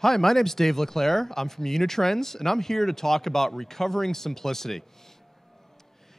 Hi, my name is Dave LeClair. I'm from Unitrends, and I'm here to talk about recovering simplicity.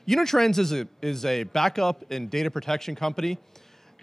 Unitrends is a, is a backup and data protection company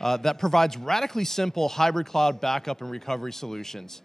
uh, that provides radically simple hybrid cloud backup and recovery solutions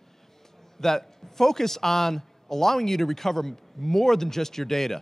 that focus on allowing you to recover more than just your data.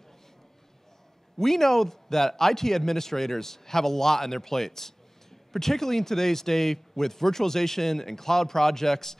We know that IT administrators have a lot on their plates, particularly in today's day with virtualization and cloud projects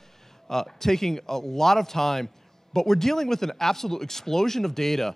uh, taking a lot of time, but we're dealing with an absolute explosion of data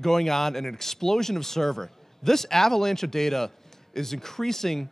going on and an explosion of server. This avalanche of data is increasing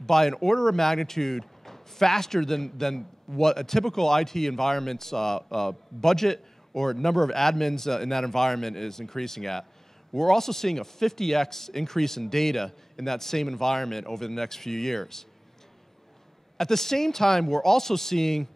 by an order of magnitude faster than, than what a typical IT environment's uh, uh, budget or number of admins uh, in that environment is increasing at. We're also seeing a 50x increase in data in that same environment over the next few years. At the same time, we're also seeing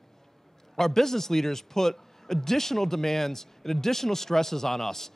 our business leaders put additional demands and additional stresses on us.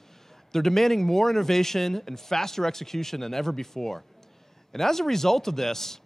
They're demanding more innovation and faster execution than ever before. And as a result of this,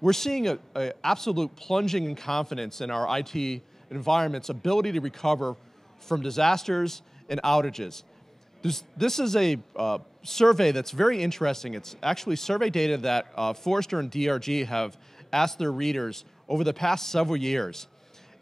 we're seeing an absolute plunging in confidence in our IT environment's ability to recover from disasters and outages. This, this is a uh, survey that's very interesting. It's actually survey data that uh, Forrester and DRG have asked their readers over the past several years.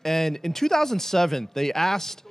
And in 2007, they asked,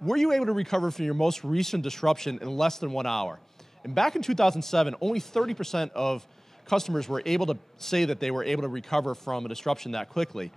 were you able to recover from your most recent disruption in less than one hour? And back in 2007, only 30% of customers were able to say that they were able to recover from a disruption that quickly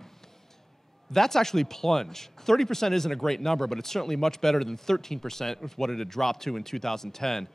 that's actually plunged. 30% isn't a great number, but it's certainly much better than 13%, what it had dropped to in 2010.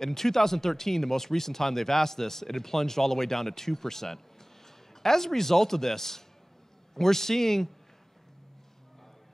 And in 2013, the most recent time they've asked this, it had plunged all the way down to 2%. As a result of this, we're seeing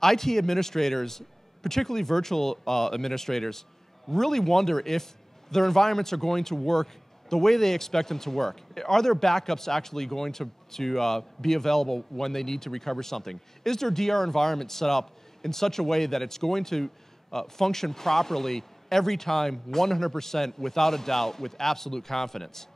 IT administrators, particularly virtual uh, administrators, really wonder if their environments are going to work the way they expect them to work. Are their backups actually going to, to uh, be available when they need to recover something? Is their DR environment set up in such a way that it's going to uh, function properly every time, 100% without a doubt, with absolute confidence?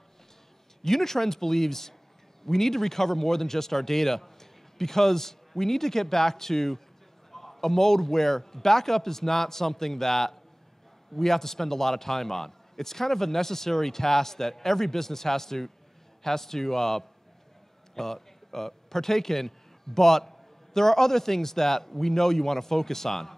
Unitrends believes we need to recover more than just our data because we need to get back to a mode where backup is not something that we have to spend a lot of time on it's kind of a necessary task that every business has to, has to uh, uh, uh, partake in, but there are other things that we know you want to focus on.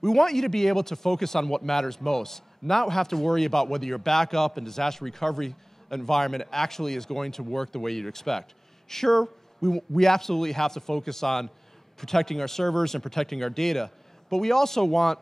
We want you to be able to focus on what matters most, not have to worry about whether your backup and disaster recovery environment actually is going to work the way you'd expect. Sure, we, we absolutely have to focus on protecting our servers and protecting our data, but we also want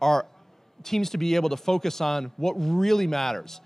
our teams to be able to focus on what really matters,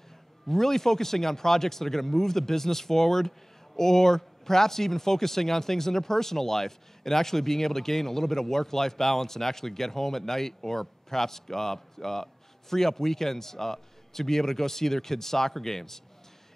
really focusing on projects that are going to move the business forward, or perhaps even focusing on things in their personal life and actually being able to gain a little bit of work life balance and actually get home at night or perhaps uh, uh, free up weekends uh, to be able to go see their kids' soccer games.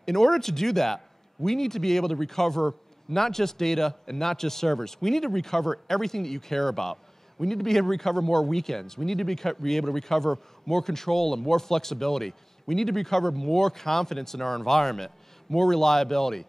In order to do that, we need to be able to recover not just data and not just servers. We need to recover everything that you care about. We need to be able to recover more weekends. We need to be, able to recover more control and more flexibility. We need to recover more confidence in our environment, more reliability.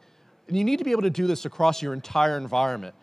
And you need to be able to do this across your entire environment.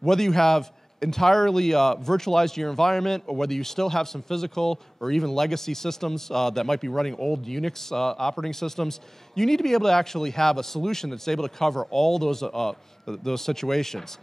Whether you have entirely uh, virtualized your environment or whether you still have some physical or even legacy systems uh, that might be running old Unix uh, operating systems, you need to be able to actually have a solution that's able to cover all those, uh, those situations.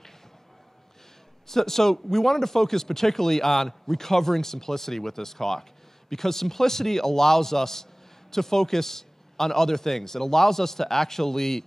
So, so we wanted to focus particularly on recovering simplicity with this talk because simplicity allows us to focus on other things. It allows us to actually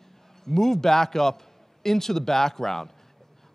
move back up into the background.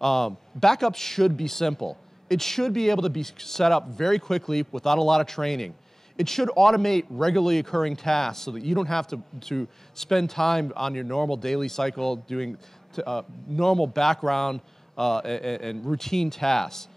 Um, backup should be simple. It should be able to be set up very quickly without a lot of training. It should automate regularly occurring tasks so that you don't have to, to spend time on your normal daily cycle doing uh, normal background uh, and, and routine tasks.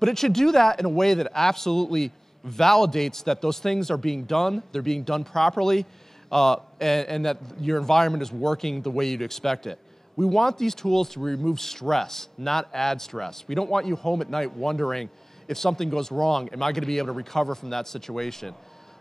But it should do that in a way that absolutely validates that those things are being done, they're being done properly, uh, and, and, that your environment is working the way you'd expect it. We want these tools to remove stress, not add stress. We don't want you home at night wondering if something goes wrong, am I going to be able to recover from that situation?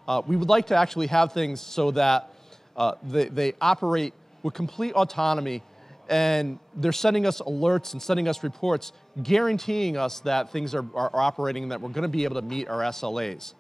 Uh, we would like to actually have things so that uh, they, they operate with complete autonomy and they're sending us alerts and sending us reports guaranteeing us that things are, are, are operating and that we're going to be able to meet our SLAs.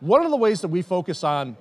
One of the ways that we focus on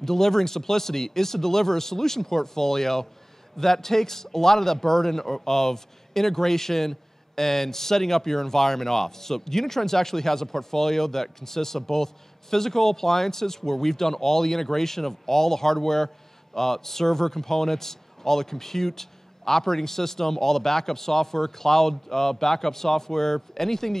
delivering simplicity is to deliver a solution portfolio that takes a lot of the burden of integration and setting up your environment off. So Unitrends actually has a portfolio that consists of both physical appliances, where we've done all the integration of all the hardware, uh, server components, all the compute, operating system, all the backup software, cloud uh, backup software, anything that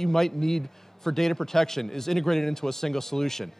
you might need for data protection is integrated into a single solution.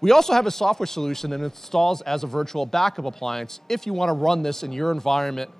We also have a software solution that installs as a virtual backup appliance if you want to run this in your environment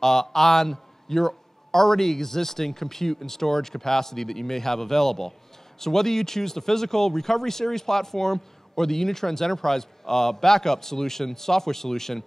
uh, on your already existing compute and storage capacity that you may have available. So whether you choose the physical recovery series platform or the Unitrends Enterprise uh, backup solution, software solution,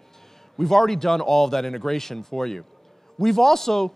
we've already done all of that integration for you. We've also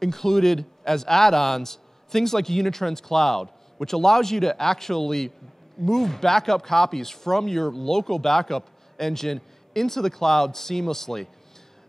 included as add-ons things like Unitrends Cloud, which allows you to actually move backup copies from your local backup engine into the cloud seamlessly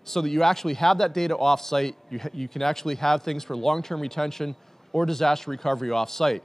so that you actually have that data offsite, you, you can actually have things for long-term retention or disaster recovery offsite.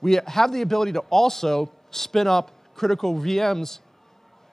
We have the ability to also spin up critical VMs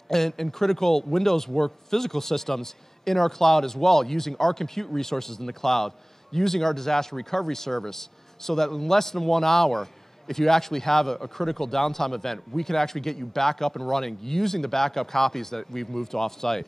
and, and critical Windows work physical systems in our cloud as well, using our compute resources in the cloud, using our disaster recovery service, so that in less than one hour, if you actually have a, a, critical downtime event, we can actually get you back up and running using the backup copies that we've moved off site.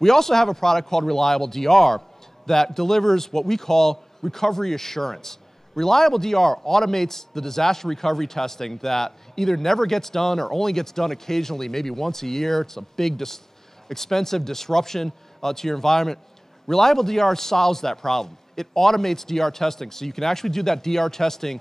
We also have a product called Reliable DR that delivers what we call recovery assurance. Reliable DR automates the disaster recovery testing that either never gets done or only gets done occasionally, maybe once a year. It's a big, dis expensive disruption uh, to your environment. Reliable DR solves that problem. It automates DR testing, so you can actually do that DR testing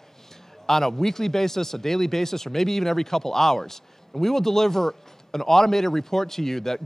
on a weekly basis, a daily basis, or maybe even every couple hours. And we will deliver an automated report to you that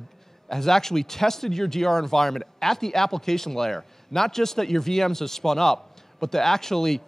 has actually tested your DR environment at the application layer, not just that your VMs have spun up, but that actually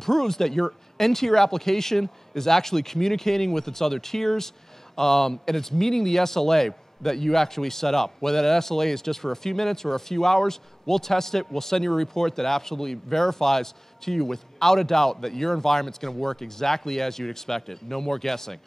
proves that your n-tier application is actually communicating with its other tiers um, and it's meeting the SLA that you actually set up. Whether that SLA is just for a few minutes or a few hours, we'll test it, we'll send you a report that absolutely verifies to you without a doubt that your environment's gonna work exactly as you'd expect it, no more guessing.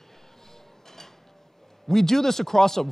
We do this across a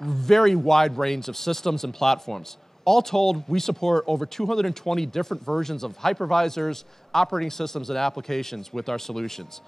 very wide range of systems and platforms. All told, we support over 220 different versions of hypervisors, operating systems, and applications with our solutions,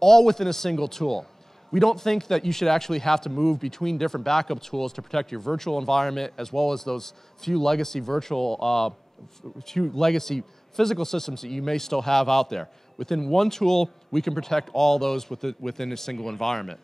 all within a single tool. We don't think that you should actually have to move between different backup tools to protect your virtual environment, as well as those few legacy virtual, uh, few legacy physical systems that you may still have out there. Within one tool, we can protect all those within a single environment.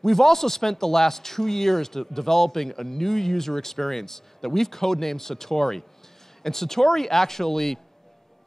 We've also spent the last two years de developing a new user experience that we've codenamed Satori. And Satori actually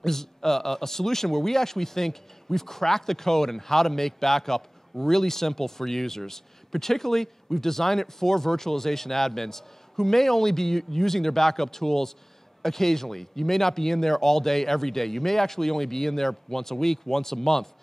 is a, a, solution where we actually think we've cracked the code on how to make backup really simple for users. Particularly, we've designed it for virtualization admins who may only be using their backup tools occasionally. You may not be in there all day, every day. You may actually only be in there once a week, once a month.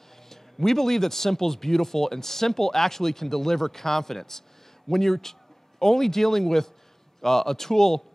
We believe that simple is beautiful and simple actually can deliver confidence. When you're only dealing with uh, a tool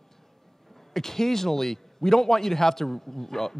occasionally, we don't want you to have to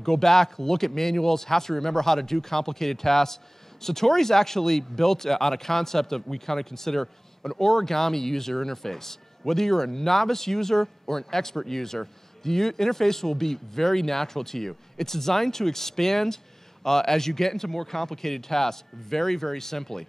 go back, look at manuals, have to remember how to do complicated tasks. Satori's actually built on a concept of we kind of consider an origami user interface. Whether you're a novice user or an expert user, the interface will be very natural to you. It's designed to expand uh, as you get into more complicated tasks very, very simply.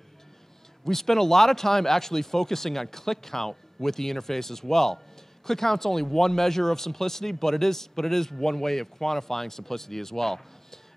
We spent a lot of time actually focusing on click count with the interface as well. Click count's only one measure of simplicity, but it is, but it is one way of quantifying simplicity as well.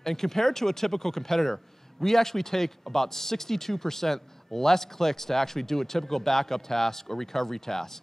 And compared to a typical competitor, we actually take about 62% less clicks to actually do a typical backup task or recovery task.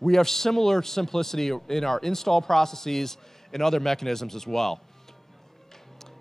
We have similar simplicity in our install processes and other mechanisms as well.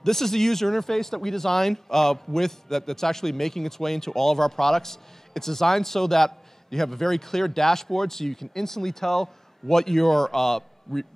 This is the user interface that we designed uh, with, that, that's actually making its way into all of our products. It's designed so that you have a very clear dashboard so you can instantly tell what your uh,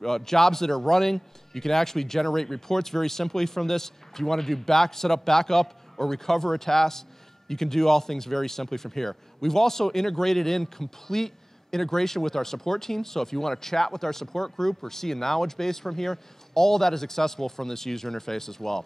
uh, jobs that are running. You can actually generate reports very simply from this. If you want to do back, set up backup or recover a task, you can do all things very simply from here. We've also integrated in complete integration with our support team. So if you want to chat with our support group or see a knowledge base from here, all that is accessible from this user interface as well.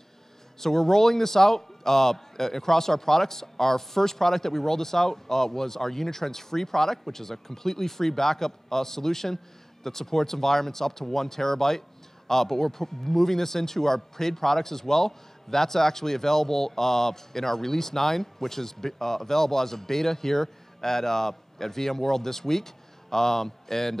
So we're rolling this out uh, across our products. Our first product that we rolled this out uh, was our Unitrends free product, which is a completely free backup uh, solution that supports environments up to one terabyte. Uh, but we're moving this into our paid products as well. That's actually available uh, in our release 9, which is uh, available as a beta here at, at VMworld this week. Um, and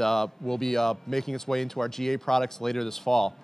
will be making its way into our GA products later this fall.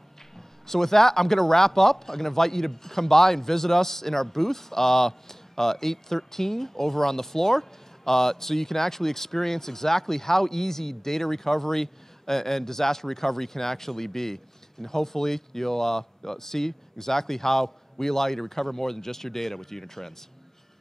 So with that, I'm going to wrap up. I'm going to invite you to come by and visit us in our booth, uh, uh, 813 over on the floor, uh, so you can actually experience exactly how easy data recovery and disaster recovery can actually be. And hopefully you'll uh, uh, see exactly how we allow you to recover more than just your data with Unitrends.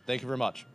Thank you very much.